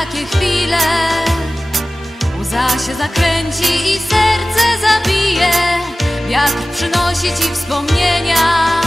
takie chwile. Łza się zakręci i serce zabije. Wiatr przynosi ci wspomnienia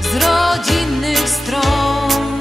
Z rodzinnych stron.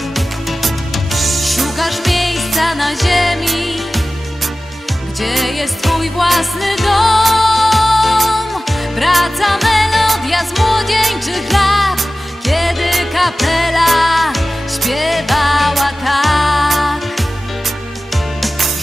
Szukasz miejsca na ziemi Gdzie jest twój własny dom. Wraca melodia z młodzieńczych lat.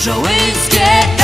Żołyńskie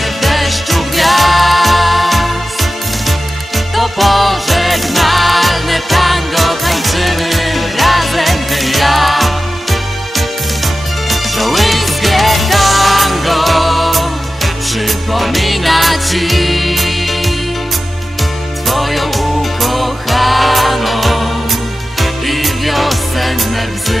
łzy.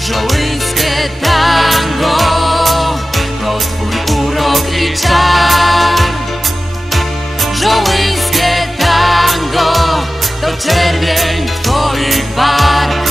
Żołyńskie tango to Twój urok i czar. Żołyńskie tango to czerwień Twoich barw.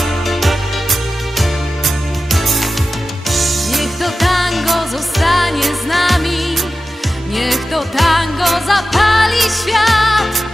Niech to tango zostanie z nami, niech to tango zapali świat.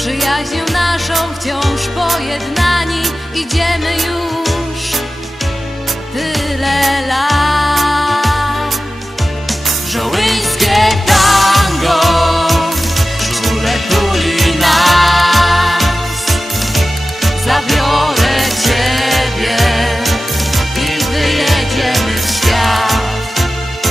Przyjaźnią naszą wciąż pojednani, idziemy już tyle lat.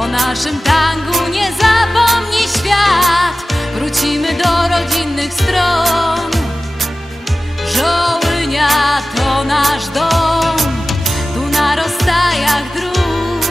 O naszym tangu nie zapomni świat. Wrócimy do rodzinnych stron. Żołynia to nasz dom. Tu na rozstajach dróg.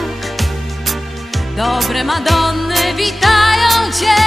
Dobre Madonny witają Cię.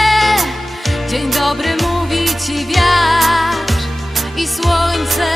Dzień dobry mówi Ci wiatr I słońce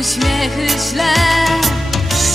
uśmiechy śle.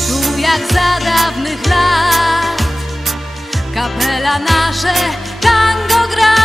Tu jak za lat Nasze tango gra.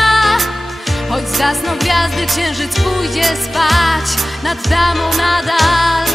Choć zgasną gwiazdy, księżyc pójdzie spać. Nad damą nadal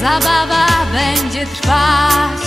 zabawa będzie trwać.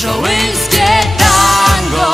Żołyńskie tango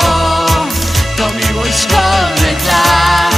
To miłość szkolnych lat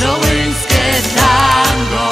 Żołyńskie tango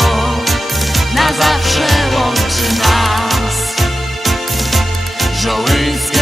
na zawsze łączy nas. Żołyńskie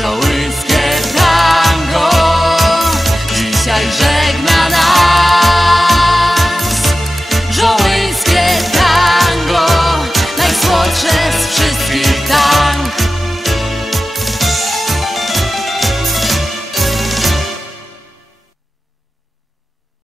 shall we